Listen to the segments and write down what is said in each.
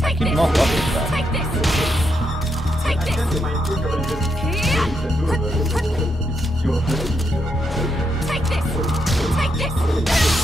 Take this! Take this!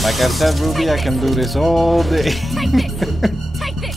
Like I said, Ruby, I can do this all day. Take this. Take this.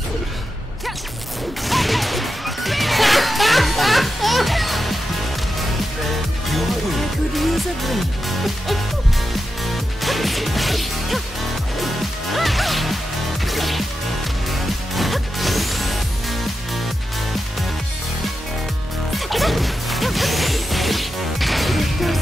Use a drink.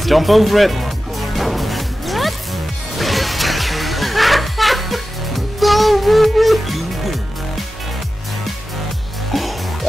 Jump over it. no, Ruby.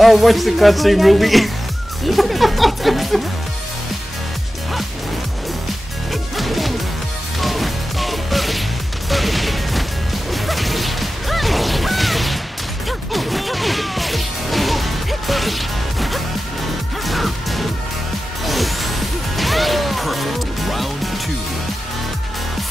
Oh, watch the cutscene, Ruby.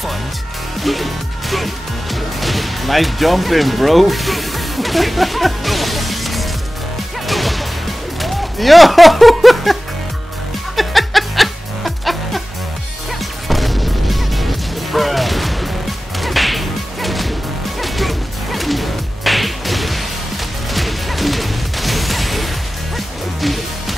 Fight. nice jumping, bro. Yo!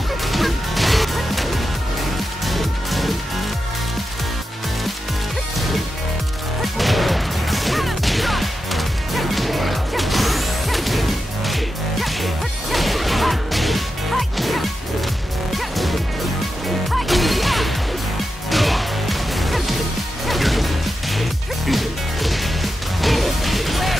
Welcome to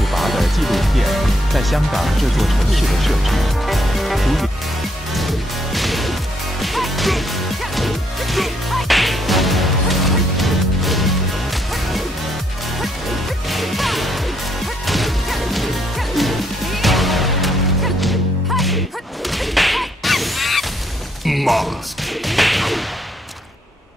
第一任杜拔的纪录片，在香港这座城市的设置。主演。